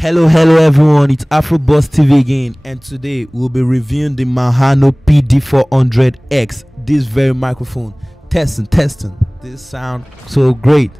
Hello, hello everyone, it's AfroBuzz TV again, and today we'll be reviewing the Maono PD400X. This very microphone. Testing, testing. This sound so great.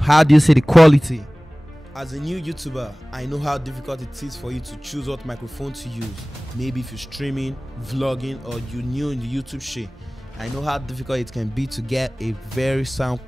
How do you say the quality? As a new YouTuber, I know how difficult it is for you to choose what microphone to use. Maybe if you're streaming, vlogging, or you're new in the YouTube shit. I know how difficult it can be to get a very sound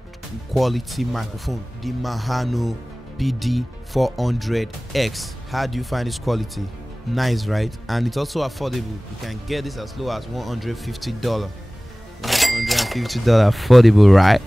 quality microphone. The Maono PD400X. How do you find this quality? Nice, right? And it's also affordable. You can get this as low as $150. $150 affordable, right?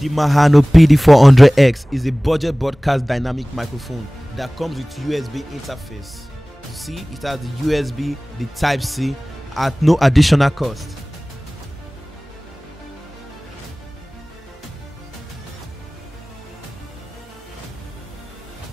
The Maono PD400X is a budget broadcast dynamic microphone that comes with USB interface. You see, it has the USB, the Type C at no additional cost.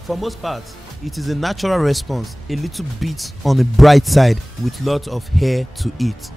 For most parts, it is a natural response, a little bit on the bright side with lots of hair to it.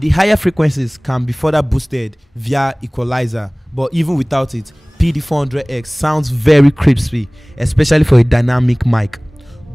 The higher frequencies can be further boosted via equalizer, but even without it, PD400X sounds very crispy, especially for a dynamic mic.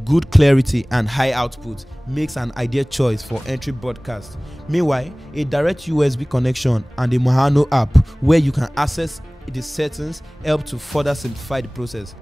Good clarity and high output makes an ideal choice for entry broadcast. Meanwhile, a direct USB connection and a Maono app where you can access the settings help to further simplify the process.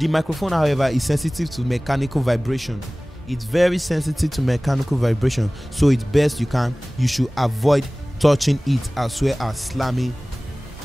The microphone, however, is sensitive to mechanical vibration. It's very sensitive to mechanical vibration, so it's best you can you should avoid touching it as well as slamming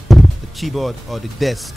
the keyboard or the desk.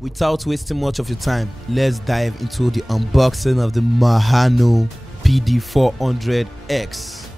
Without wasting much of your time, let's dive into the unboxing of the Mahano PD400X.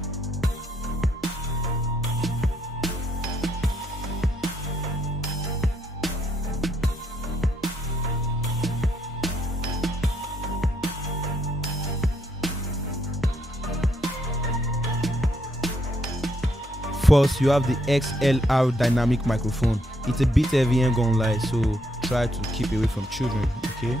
First, you have the XLR dynamic microphone. It's a bit heavy and gonna lie, so try to keep away from children, okay?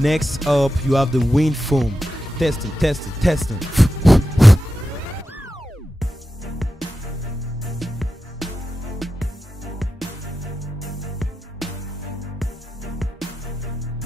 Next up, you have the wind foam. Testing, testing, testing.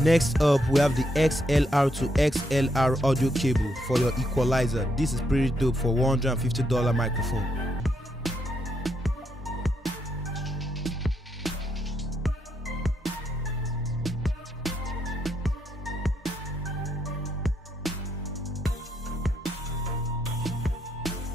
Next up, we have the XLR to XLR audio cable for your equalizer. This is pretty dope for $150 microphone.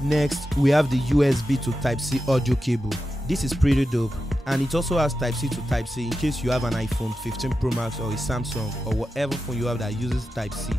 Next, we have the USB to Type-C audio cable. This is pretty dope and it also has Type-C to Type-C in case you have an iPhone 15 Pro Max or a Samsung or whatever phone you have that uses Type-C.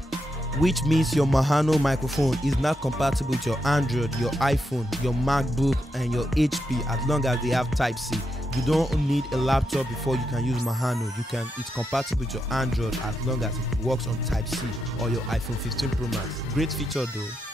Which means your Maono microphone is not compatible with your Android, your iPhone, your MacBook and your HP as long as they have Type-C. You don't need a laptop before you can use Maono. You can it's compatible with your Android as long as it works on Type-C or your iPhone 15 Pro Max. Great feature though.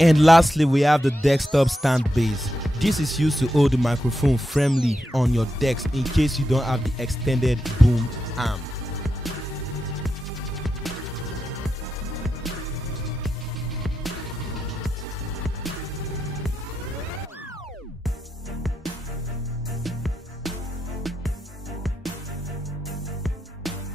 And lastly, we have the desktop stand base. This is used to hold the microphone firmly on your desk in case you don't have the extended boom arm.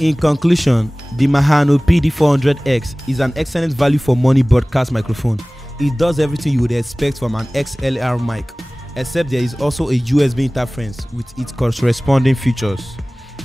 In conclusion, the Maono PD400X is an excellent value for money broadcast microphone. It does everything you would expect from an XLR mic, except there is also a USB interface with its corresponding features.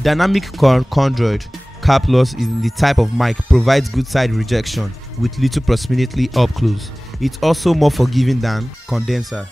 Dynamic conjoint cap loss the type of mic provides good side rejection with little proximity up close. It's also more forgiving than condenser.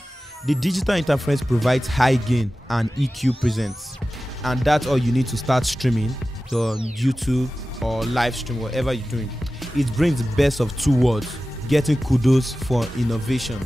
The digital interface provides high gain and EQ presence, and that's all you need to start streaming on YouTube or live stream, whatever you're doing. It brings the best of two worlds, getting kudos for innovation.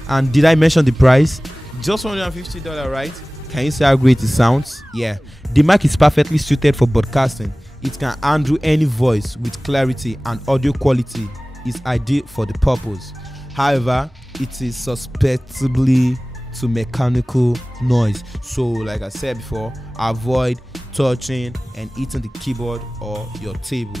And did I mention the price? Just $150, right? Can you see how great it sounds? Yeah. The mic is perfectly suited for broadcasting. It can handle any voice with clarity and audio quality is ideal for the purpose. However, it is susceptible to mechanical noise. So, like I said before, avoid touching and hitting the keyboard or your table.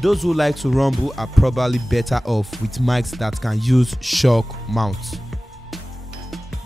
Those who like to rumble are probably better off with mics that can use shock mounts.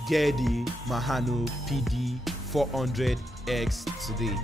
The Maono PD 400X today.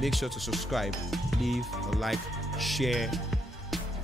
Make sure to subscribe, leave a like, share,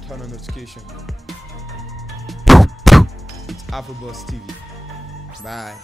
turn on notification. It's AfroBuzz TV. Bye.